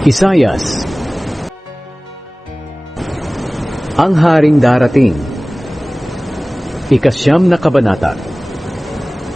Isayas Ang Haring Darating Ikasyam na Kabanata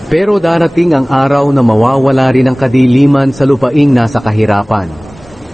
Pero darating ang araw na mawawala rin ang kadiliman sa lupaing nasa kahirapan.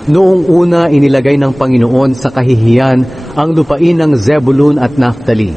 Noong una inilagay ng Panginoon sa kahihiyan ang lupain ng Zebulun at Naphtali.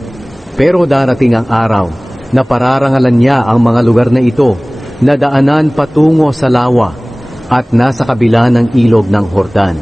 Pero darating ang araw na pararangalan niya ang mga lugar na ito na daanan patungo sa lawa at nasa kabila ng ilog ng Hordan.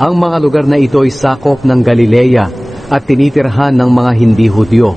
Ang mga lugar na ito ay sakop ng Galilea at tinitirhan ng mga hindi Hudyo.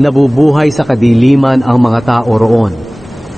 Nabubuhay sa kadiliman ang mga tao roon.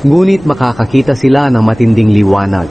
Ngunit makakakita sila ng matinding liwanag.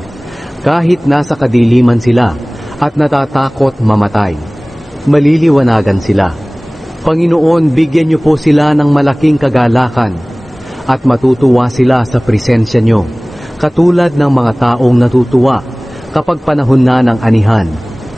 Kahit nasa kadiliman sila at natatakot mamatay. Maliliwanagan sila. Panginoon, bigyan niyo po sila ng malaking kagalakan at matutuwa sila sa presensya niyo, katulad ng mga taong natutuwa kapag panahon na ng anihan,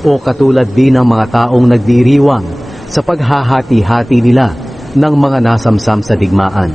o katulad din ng mga taong nagdiriwang sa paghahati-hati nila ng mga nasamsam sa digmaan.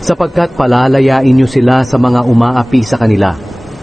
Sapagkat palalayain niyo sila sa mga umaapi sa kanila.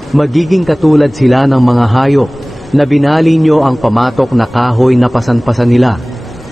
Magiging katulad sila ng mga hayop na binali niyo ang pamatok na kahoy na pasan-pasan nila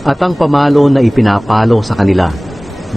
at ang pamalo na ipinapalo sa kanila.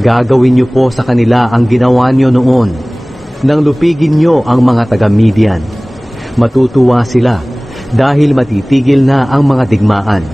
Gagawin niyo po sa kanila ang ginawa niyo noon nang lupigin niyo ang mga taga-Midian. Matutuwa sila dahil matitigil na ang mga digmaan.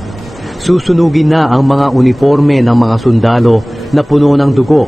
Susunugin na ang mga uniforme ng mga sundalo na puno ng dugo,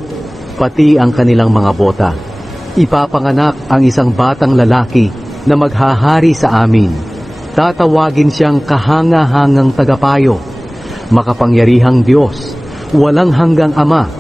pati ang kanilang mga bota. Ipapanganak ang isang batang lalaki na maghahari sa amin. Tatawagin siyang kahanga-hangang tagapayo, makapangyarihang Diyos, walang hanggang Ama,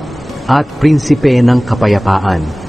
at prinsipe ng kapayapaan.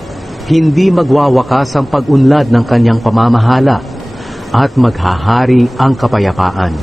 Hindi magwawakas ang pag-unlad ng kanyang pamamahala at maghahari ang kapayapaan.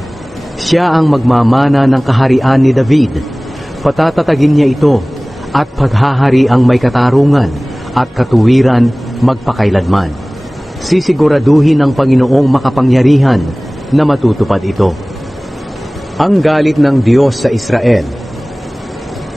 Siya ang magmamana ng kaharian ni David. Patatatagin niya ito at paghahari ang may katarungan at katuwiran magpakailanman. Sisiguraduhin ng Panginoong makapangyarihan na matutupad ito. Ang galit ng Diyos sa Israel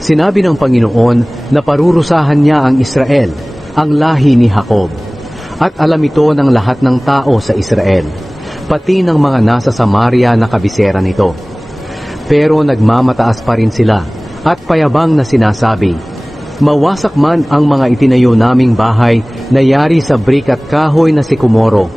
Sinabi ng Panginoon na parurusahan niya ang Israel, ang lahi ni Jacob. At alam ito ng lahat ng tao sa Israel, pati ng mga nasa Samaria na kabisera nito. Pero nagmamataas pa rin sila at payabang na sinasabi, Mawasak man ang mga itinayo naming bahay na yari sa brick at kahoy na sikumoro.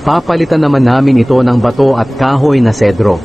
Papalitan naman namin ito ng bato at kahoy na sedro.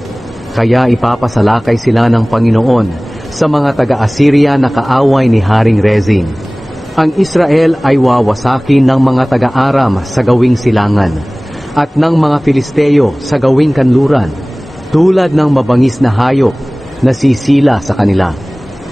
Kaya ipapasalakay sila ng Panginoon sa mga taga-Assyria na kaaway ni Haring Rezin. Ang Israel ay wawasakin ng mga taga-Aram sa gawing silangan at ng mga Filisteo sa gawing kanluran tulad ng mabangis na hayop na sisila sa kanila.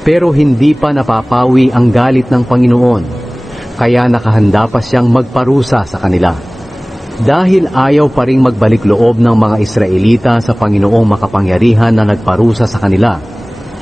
Pero hindi pa napapawi ang galit ng Panginoon, kaya nakahanda pa siyang magparusa sa kanila. Dahil ayaw pa ring magbalik loob ng mga Israelita sa Panginoong makapangyarihan na nagparusa sa kanila,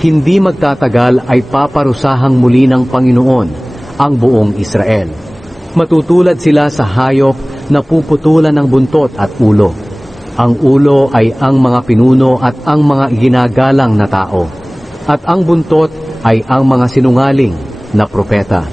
hindi magtatagal ay paparusahang muli ng Panginoon ang buong Israel. Matutulad sila sa hayop na puputulan ng buntot at ulo. Ang ulo ay ang mga pinuno at ang mga ginagalang na tao. At ang buntot ay ang mga sinungaling na propeta.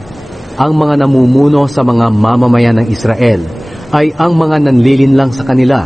Ang mga namumuno sa mga mamamayan ng Israel ay ang mga nanlilinlang sa kanila,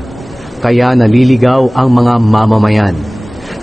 kaya naliligaw ang mga mamamayan.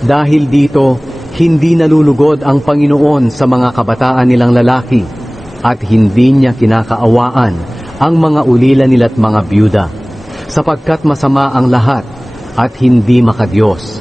Dahil dito, hindi nalulugod ang Panginoon sa mga kabataan nilang lalaki at hindi niya kinakaawaan ang mga ulila nila't mga byuda sapagkat masama ang lahat at hindi makadiyos.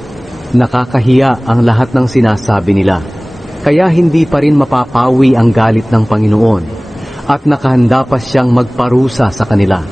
Nakakahiya ang lahat ng sinasabi nila. Kaya hindi pa rin mapapawi ang galit ng Panginoon at nakahanda pa siyang magparusa sa kanila.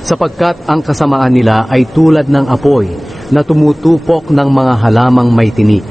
Sapagkat ang kasamaan nila ay tulad ng apoy na tumutupok ng mga halamang may tinik.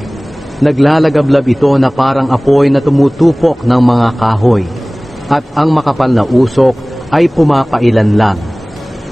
Naglalagablab ito na parang apoy na tumutupok ng mga kahoy at ang makapal na usok ay pumapailan lang.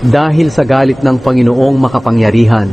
Dahil sa galit ng Panginoong makapangyarihan,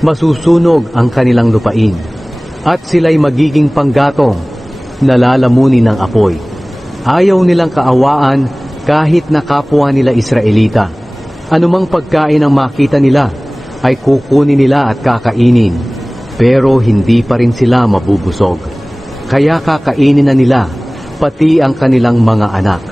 masusunog ang kanilang lupain at sila'y magiging panggatong nalalamunin ng apoy. Ayaw nilang kaawaan kahit na kapwa nila Israelita. Anumang pagkain ang makita nila ay kukunin nila at kakainin, pero hindi pa rin sila mabubusog. Kaya kakainin na nila pati ang kanilang mga anak.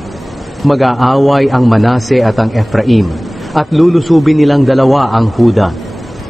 Mag-aaway ang Manase at ang Ephraim, at lulusubin nilang dalawa ang Huda.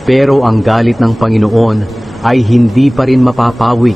Pero ang galit ng Panginoon ay hindi pa rin mapapawi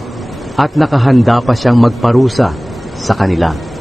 at nakahanda pa siyang magparusa sa kanila.